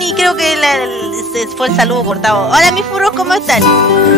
y creo que fue el saludo cortado. Hola mis furros, ¿cómo están?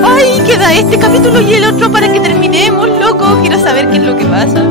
Ay, queda este capítulo y el otro para que terminemos, loco. Quiero saber qué es lo que pasa.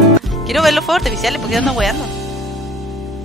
Quiero ver los fuegos artificiales porque ando weando.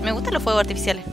Me gustan los fuegos artificiales.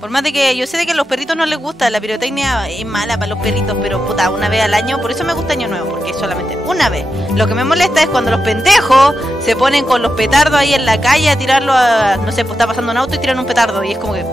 Por más de que yo sé de que a los perritos no les gusta, la pirotecnia es mala para los perritos, pero puta, una vez al año, por eso me gusta Año Nuevo, porque solamente una vez. Lo que me molesta es cuando los pendejos se ponen con los petardos ahí en la calle a tirarlo a, no sé, pues está pasando un auto y tiran un petardo y es como que...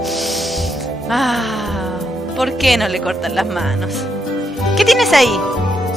Ah, ¿por qué no le cortan las manos? ¿Qué tienes ahí?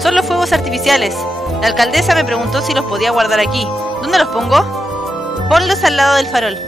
Son los fuegos artificiales. La alcaldesa me preguntó si los podía guardar aquí. ¿Dónde los pongo? Ponlos al lado del farol.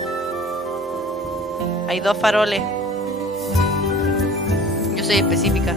Hay dos faroles. Yo soy específica.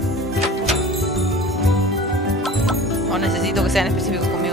O necesito que sean específicos conmigo.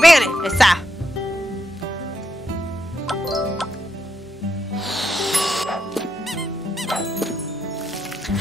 Pégale. Está.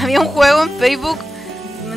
Había un juego en Facebook,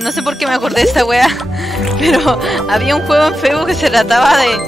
no sé por qué me acordé de esta wea, pero había un juego en Facebook que se trataba de.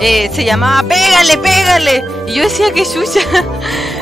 eh, se llamaba Pégale, pégale. Y yo decía que chucha.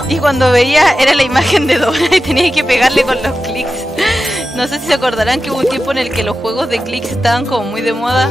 Y cuando veía era la imagen de Dora y tenía que pegarle con los clics. No sé si se acordarán que hubo un tiempo en el que los juegos de clics estaban como muy de moda.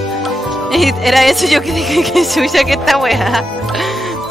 Era eso yo que dije que chucha que esta wea.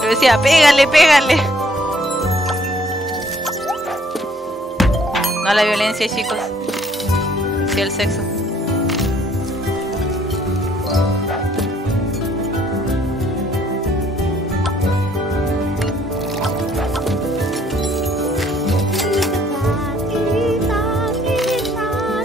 Pero decía, pégale, pégale. No a la violencia, chicos. Sí al sexo.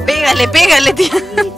Pégale, pégale, tío.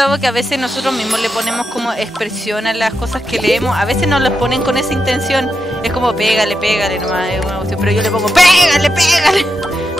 Notado que a veces nosotros mismos le ponemos como expresión a las cosas que leemos? A veces nos las ponen con esa intención. Es como pégale, pégale nomás. es una cuestión, Pero yo le pongo pégale, pégale.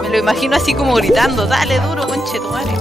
Me lo imagino así como gritando, dale duro, conche tu madre.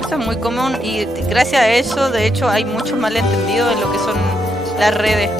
Eso es muy común y gracias a eso, de hecho, hay muchos malentendidos en lo que son las redes.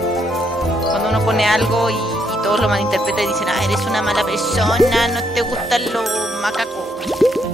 Cuando uno pone algo y, y todos lo malinterpretan y dicen, ah, eres una mala persona, no te gustan los macacos.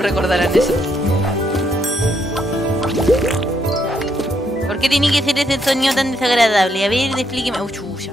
Recordarán eso. ¿Por qué tiene que ser ese sonido tan desagradable? A ver, explíqueme. Uy, chucha.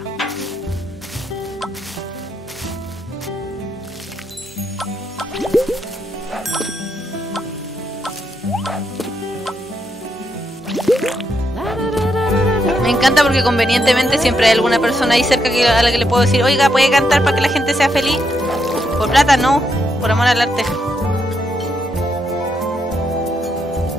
Me encanta porque convenientemente siempre hay alguna persona ahí cerca que, a la que le puedo decir, oiga, ¿puede cantar para que la gente sea feliz? Por plata no, por amor al arte.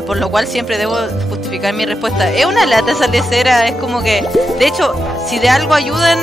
por lo cual siempre debo justificar mi respuesta. Es una lata esa lecera, es como que, de hecho, si de algo ayudan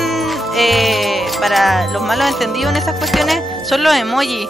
eh, para los malos entendidos en esas cuestiones, son los emojis.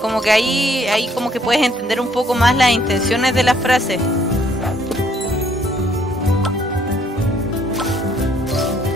Como que ahí, ahí como que puedes entender un poco más las intenciones de las frases.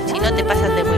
Si no te pasas de huevo.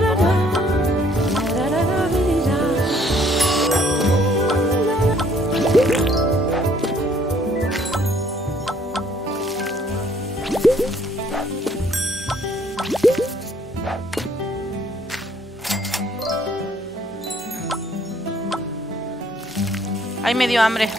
Ay, me dio hambre.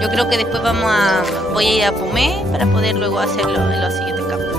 Yo creo que después vamos a... Voy a ir a Pumé para poder luego hacerlo en los siguientes campos.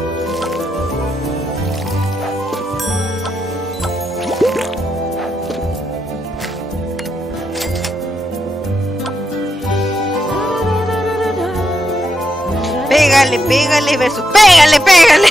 Pégale, pégale versus pégale, pégale.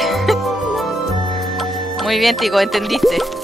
Muy bien, Tico, entendiste.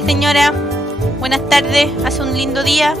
Señora? Buenas tardes, hace un lindo día.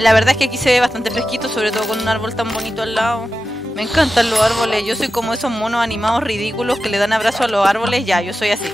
La verdad es que aquí se ve bastante fresquito, sobre todo con un árbol tan bonito al lado. Me encantan los árboles. Yo soy como esos monos animados ridículos que le dan abrazo a los árboles. Ya, yo soy así.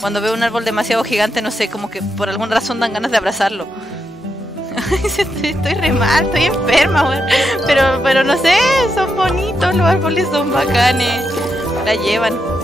Cuando veo un árbol demasiado gigante, no sé, como que por alguna razón dan ganas de abrazarlo. estoy, estoy re mal, estoy enferma, weón. Pero, pero no sé, son bonitos, los árboles son bacanes. La llevan.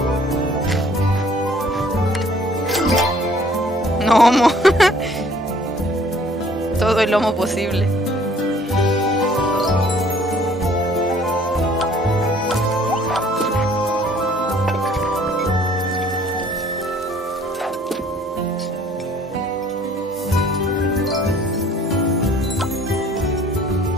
No, mo. Todo el lomo posible.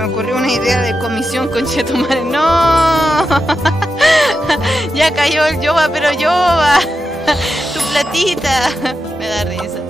Me ocurrió una idea de comisión con Chetumare. ¡No! ya cayó el Yoba, pero Yoba. tu platita. me da risa.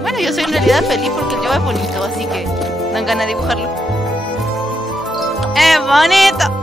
Bueno, yo soy en realidad feliz porque el Yoba es bonito, así que dan ganas de dibujarlo. ¡Es bonito!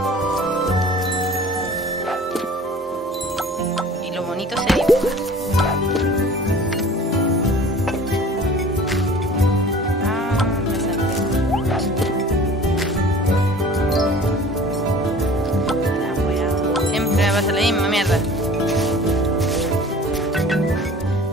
Mierda.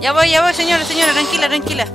Ya voy, ya voy, señora, señora, tranquila, tranquila.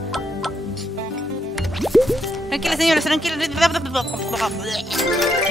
Tranquila, señora, tranquila.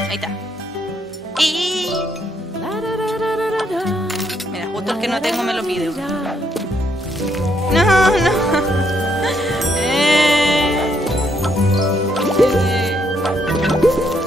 Ahí está. Y... Mira, justo el que no tengo me lo pide. No, no. Eh. Eh.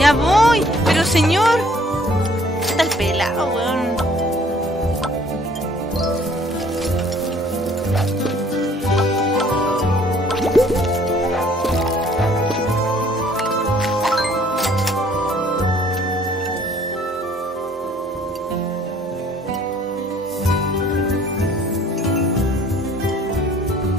Ya voy, pero señor. Está el pelado, weón.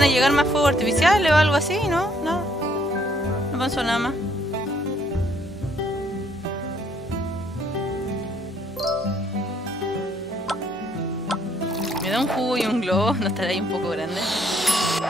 Iban a llegar más fuegos artificiales o algo así, ¿no? No. No pasó nada más. Me da un jugo y un globo. ¿No estará ahí un poco grande?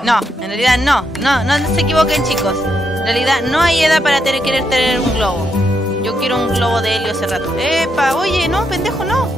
No, en realidad no. No, no se equivoquen, chicos. En realidad no hay edad para querer tener un globo. Yo quiero un globo de helio hace rato. ¡Epa! Oye, no, pendejo, no.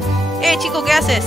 Eh, chico, ¿qué haces?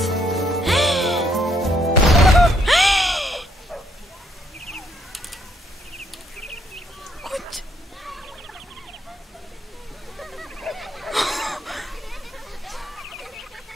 Concha.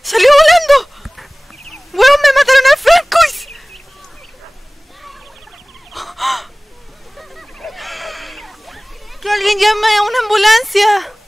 ¡Salió volando! ¡Weón, me mataron al Francois! ¡Que alguien llame a una ambulancia!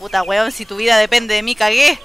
Puta weón, si tu vida depende de mí, cagué.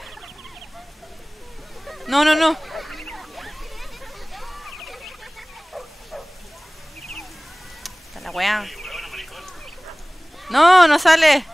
No, no, no. Está la weá. No, no sale.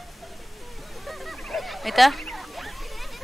Ahí está.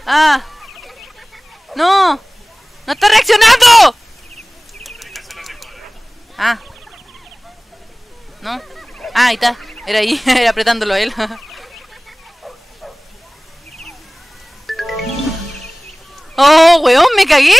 Ah. No. No está reaccionando. Ah. No. Ah, ahí está. Era ahí, era apretándolo a él. Oh, weón, me cagué.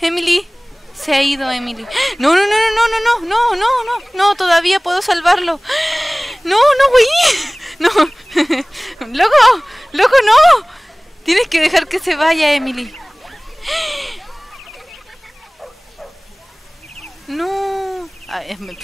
Emily. Se ha ido Emily. No, no, no, no, no, no, no, no, no, no, todavía puedo salvarlo. No, no, güey. No. Loco, loco, no. Tienes que dejar que se vaya, Emily. No. Ay, me-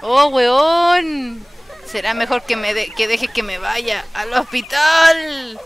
Oh, weón. Será mejor que me de- que deje que me vaya al hospital.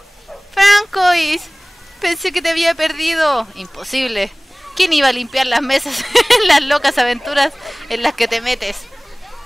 Francois, pensé que te había perdido. Imposible. ¿Quién iba a limpiar las mesas en las locas aventuras en las que te metes?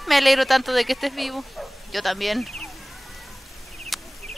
Me alegro tanto de que estés vivo. Yo también.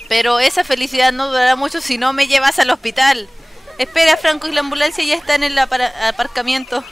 Pero esa felicidad no durará mucho si no me llevas al hospital. Espera, Franco, y la ambulancia ya está en el aparcamiento.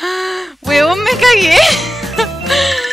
Weón, me cagué.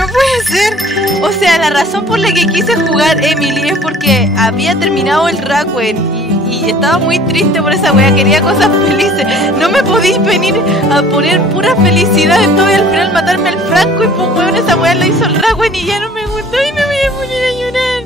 No puede ser. O sea, la razón por la que quise jugar Emily es porque había terminado el Racwen y, estaba muy triste por esa wea. Quería cosas felices. No me podéis venir a poner pura felicidad en todo y al final matarme al Franco. Y pues, weón, esa wea lo hizo el Racwen y ya no me gustó y me voy a poner a llorar.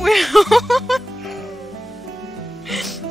Weón.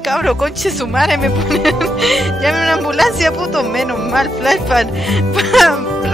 Cabro, conche su madre, me ponen. Llame una ambulancia, puto. Menos mal, Flypan.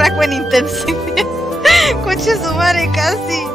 Racwen Intensive. conche su madre, casi.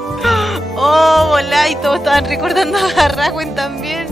Oh, volá. Y todos estaban recordando a Racwen también.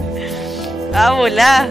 Ah, volá.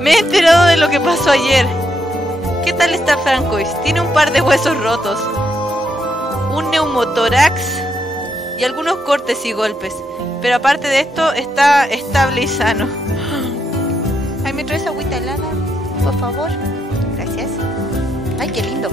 Me he enterado de lo que pasó ayer. ¿Qué tal está Francois? Tiene un par de huesos rotos. Un neumotórax y algunos cortes y golpes. Pero aparte de esto, está estable y sano. Ay, me traes agüita helada, por favor. Gracias. Ay, qué lindo.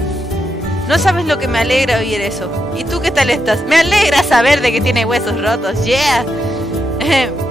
No sabes lo que me alegra oír eso. ¿Y tú qué tal estás? Me alegra saber de que tiene huesos rotos. Yeah.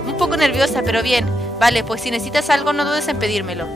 un poco nerviosa, pero bien. Vale, pues si necesitas algo no dudes en pedírmelo.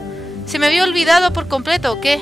¿Se me había olvidado por completo o qué?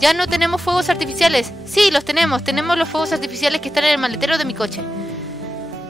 ¿Ya no tenemos fuegos artificiales? Sí, los tenemos. Tenemos los fuegos artificiales que están en el maletero de mi coche.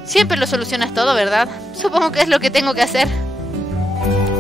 Siempre lo solucionas todo, ¿verdad? Supongo que es lo que tengo que hacer.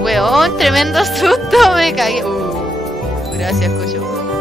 Weón, tremendo susto, me caí. Uh, gracias, coño.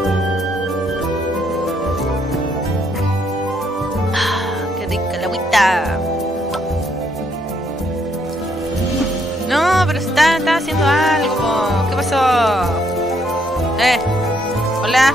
No, pero está, está haciendo algo. ¿Qué pasó? Eh, hola.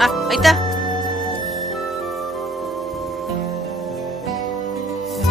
Ah, ahí está.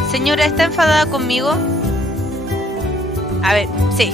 Señora, ¿está enfadada conmigo? A ver, sí.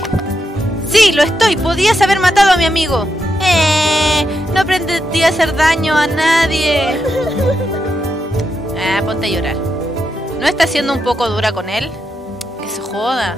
Sí, lo estoy. Podías haber matado a mi amigo. Eh, no pretendí hacer daño a nadie. Ah, ponte a llorar. ¿No está siendo un poco dura con él? Que se joda.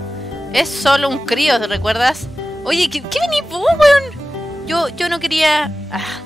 Es solo un crío, ¿recuerdas? Oye, ¿qué, qué vos, weón? Yo, yo no quería... Ah,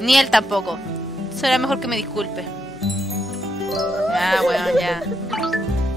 ni él tampoco. Será mejor que me disculpe. Ah, bueno, ya.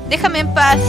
Déjame en paz.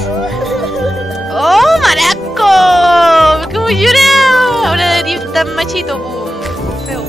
¡Oh, maraco! ¡Cómo llora! Ahora debería estar machito. Feo.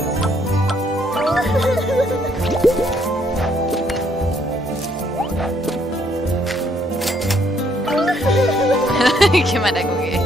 Qué maraco que es.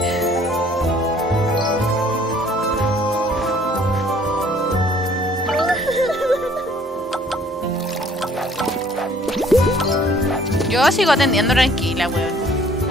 Yo sigo atendiendo tranquila, weón.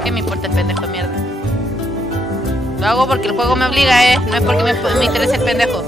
¿Qué me importa el pendejo de mierda? Lo hago porque el juego me obliga, eh. No es porque me, me interese el pendejo.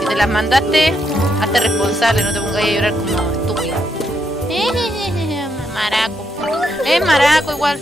Si te las mandaste, hazte responsable, no te pongas a llorar como estúpido. Maraco. Es maraco igual.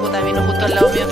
Puta, vino justo al lado mío.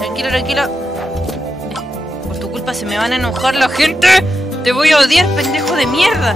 Tranquilo, tranquilo. Por tu culpa se me van a enojar la gente. Te voy a odiar, pendejo de mierda.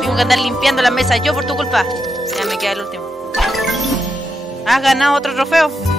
Tengo que andar limpiando la mesa yo por tu culpa. Ya me queda el último. ¿Has ganado otro trofeo?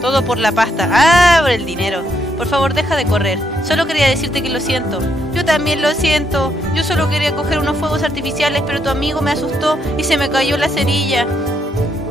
Todo por la pasta. Ah, por el dinero. Por favor, deja de correr. Solo quería decirte que lo siento. Yo también lo siento. Yo solo quería coger unos fuegos artificiales, pero tu amigo me asustó y se me cayó la cerilla.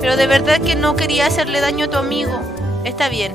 Pero de verdad que no quería hacerle daño a tu amigo. Está bien.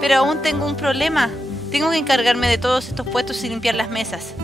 Pero aún tengo un problema. Tengo que encargarme de todos estos puestos y limpiar las mesas.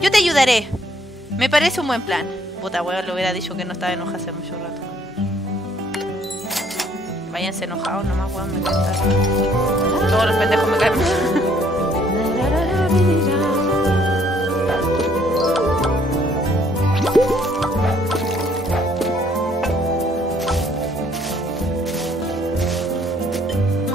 Yo te ayudaré. Me parece un buen plan. Puta le hubiera dicho que no estaba enojada hace mucho rato. Váyanse enojados nomás, weón, me cuesta. Todos los pendejos me caen.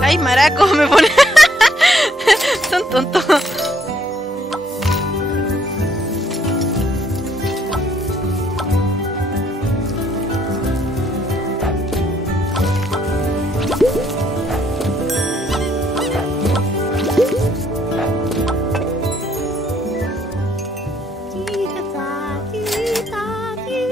Ay, maraco, me pone. Son tontos.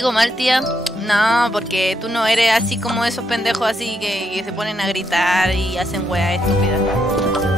Caigo mal, tía? No, porque tú no eres así como esos pendejos así que, se ponen a gritar y hacen weas estúpidas.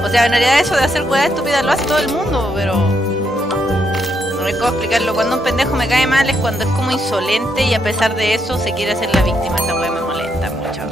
O sea, en realidad eso de hacer weas estúpidas lo hace todo el mundo, pero... No hay cómo explicarlo. Cuando un pendejo me cae mal es cuando es como insolente y a pesar de eso se quiere hacer la víctima. Esa wea me molesta mucho.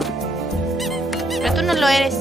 Pero tú no lo eres.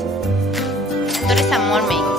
Tú eres amor, May.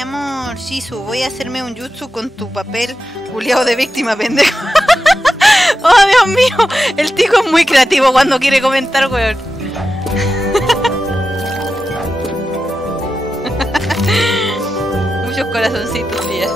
Amor, Shizu, voy a hacerme un jutsu con tu papel culiado de víctima, pendejo. oh, Dios mío, el tico es muy creativo cuando quiere comentar, weón. Muchos corazoncitos, tía.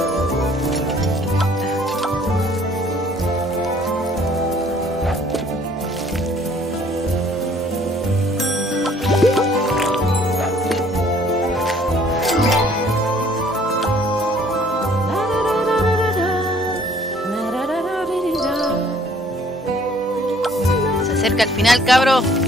Acerca al final, cabro.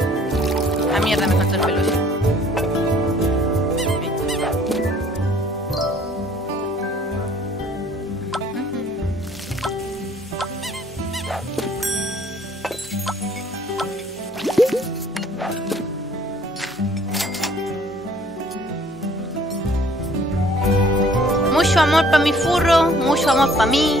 Furro, mucho amor para mí,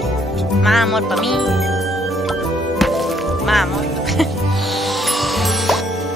más amor para mí. Más amor.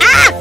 ¡Ah!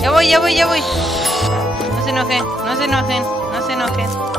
Ya voy, ya voy, ya voy. No se enojen, no se enojen, no se enojen.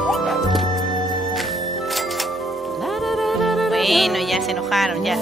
Bueno, ya se enojaron, ya.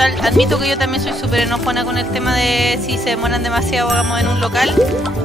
Admito que yo también soy súper enojona con el tema de si se demoran demasiado, hagamos en un local.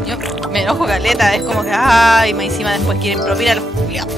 Yo me enojo caleta, es como que, ay, más encima después quieren propina a los culiados.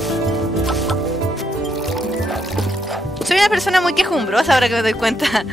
Soy una persona muy quejumbrosa ahora que me doy cuenta.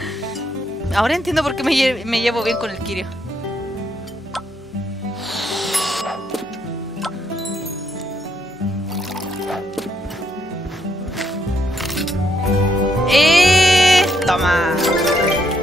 Ahora entiendo por qué me, me llevo bien con el Kirio. Toma.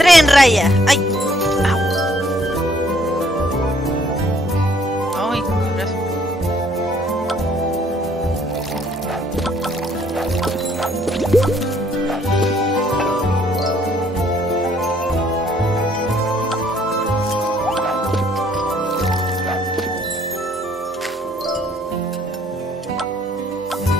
Tren raya. Ay.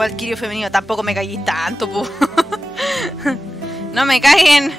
Igual Kirio femenino, tampoco me caí tanto, pu. no me caigan.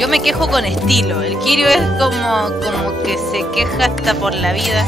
Yo me quejo con estilo. El Kirio es como, como que se queja hasta por la vida.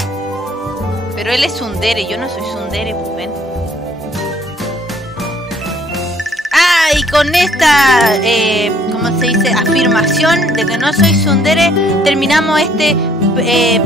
Pero él es Sundere, yo no soy Sundere, pues ven. Ah, y con esta, eh, ¿cómo se dice? Afirmación de que no soy Sundere, terminamos este eh,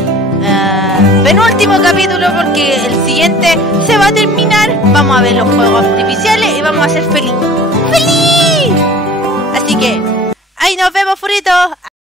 ah, penúltimo capítulo porque el siguiente se va a terminar. Vamos a ver los juegos artificiales y vamos a ser felices. ¡Feliz! Así que, ahí nos vemos, furitos.